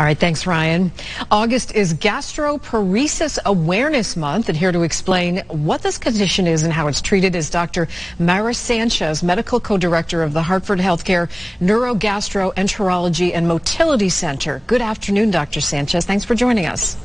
All right, thanks, Ryan. August is Gastroparesis Awareness Month, and here to explain what this condition is and how it's treated is Dr. Mayra Sanchez, Medical Co-Director of the Hartford Healthcare Neurogastroenterology and Motility Center. Good afternoon, Dr. Sanchez. Thanks for joining us.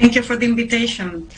Thank you for the invitation.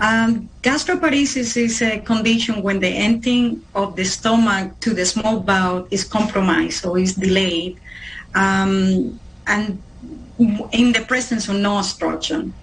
Um, gastroparesis is a condition when the emptying of the stomach to the small bowel is compromised or is delayed. Um, and in the presence of no obstruction.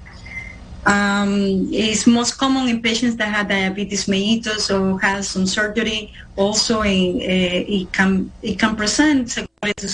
Um, it's most common in patients that have diabetes mellitus or has some surgery. Also, in, uh, it can it can present to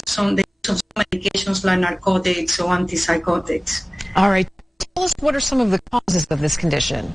some, some medications like narcotics or antipsychotics. All right, tell us what are some of the causes of this condition.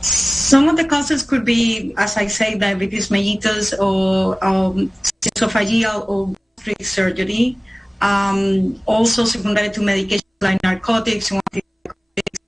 Some of the causes could be, as I say, diabetes mellitus or um, esophageal or gastric surgery um, also secondary to medications like narcotics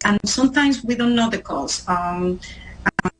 and sometimes we don't know the cause. Um, um,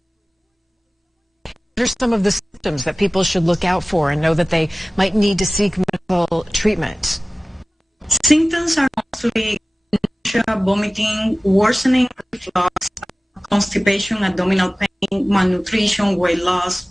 what are some of the symptoms that people should look out for and know that they might need to seek medical treatment? Symptoms are mostly nausea, vomiting, worsening reflux, constipation, abdominal pain, malnutrition, weight loss.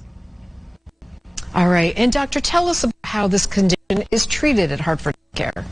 All right. And doctor, tell us about how this condition is treated at Hartford care?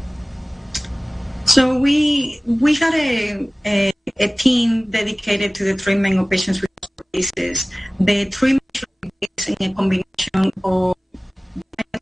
So we we had a, a, a team dedicated to the treatment of patients with diseases. The treatment is in a combination of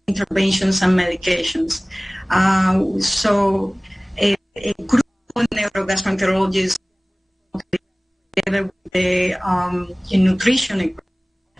interventions and medications. Uh, so a, a, group of neurogastroenterologists together with the um, nutrition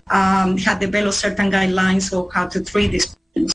um, had developed certain guidelines of how to treat these patients.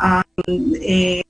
Um, a,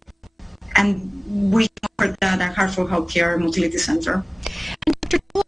and we offer that at Hartford Healthcare Motility Center. And Dr. Who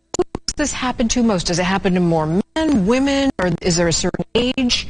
does this happen to most? Does it happen to more men, women, or is there a certain age?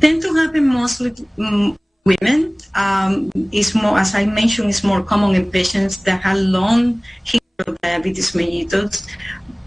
Tend to happen mostly um, women. Um, is more, as I mentioned, it's more common in patients that have long history of diabetes mellitus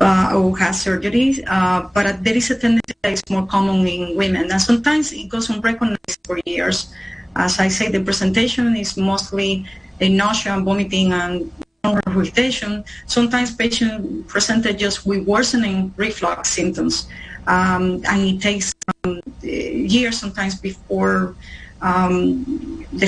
uh, or have surgery. Uh, but there is a tendency that it's more common in women, and sometimes it goes unrecognized for years. As I say, the presentation is mostly a nausea and vomiting and regurgitation. Sometimes patients presented just with worsening reflux symptoms, um, and it takes um, years sometimes before um, the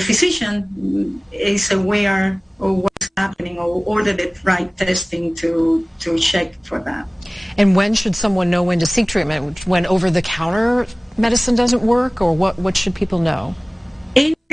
physician is aware of what's happening or order the right testing to to check for that. And when should someone know when to seek treatment? When over-the-counter medicine doesn't work, or what? What should people know?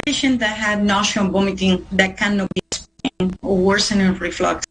Patient that had nausea and vomiting that cannot be explained or worsening reflux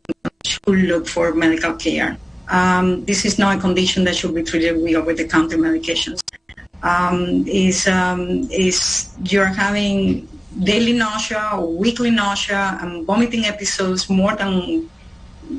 should look for medical care. Um, this is not a condition that should be treated with over-the-counter medications. Um, is um, is you're having daily nausea or weekly nausea and vomiting episodes more than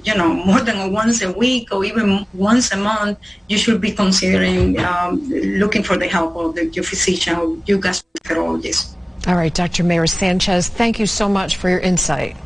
you know more than once a week or even once a month, you should be considering um, looking for the help of the, your physician or your gastroenterologist. All right, Dr. Mayra Sanchez, thank you so much for your insight.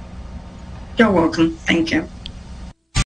You're welcome. Thank you.